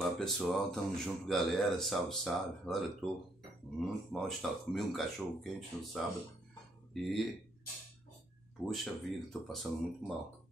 Olá pessoal, estamos junto galera, salve, salve. Olha, eu tô muito mal estado. Comi um cachorro quente no sábado e, puxa vida, tô passando muito mal.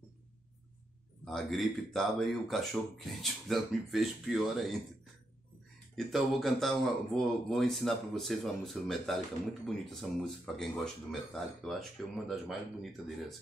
A gripe tava e o cachorro quente me fez pior ainda. Então vou cantar uma, vou, vou ensinar para vocês uma música do Metallica, muito bonita essa música para quem gosta do Metallica. Eu acho que é uma das mais bonitas dele assim.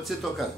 Pode ser tocado.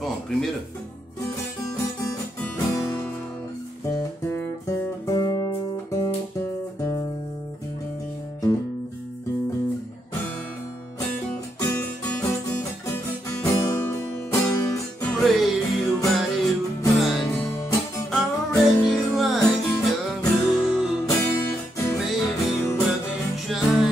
Bom, primeiro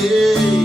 só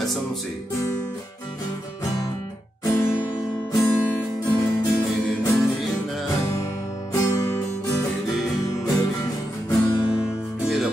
Essa eu não sei.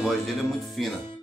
voz dele é muito fina.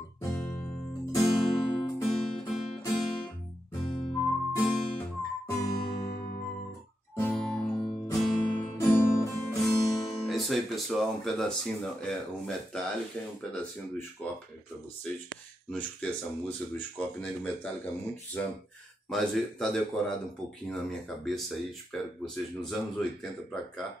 Isso aí, pessoal. Um pedacinho, é o Metallica e um pedacinho do Scorpion para vocês. Não escutei essa música do Scorpion nem do Metallica há muitos anos, mas está decorado um pouquinho na minha cabeça aí. Espero que vocês, nos anos 80 para cá,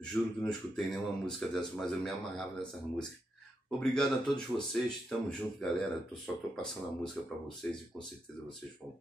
juro que não escutei nenhuma música dessa, mas eu me amarrava nessa música. Obrigado a todos vocês. Estamos juntos, galera. Tô, só estou passando a música para vocês e com certeza vocês vão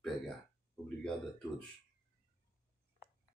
pegar. Obrigado a todos.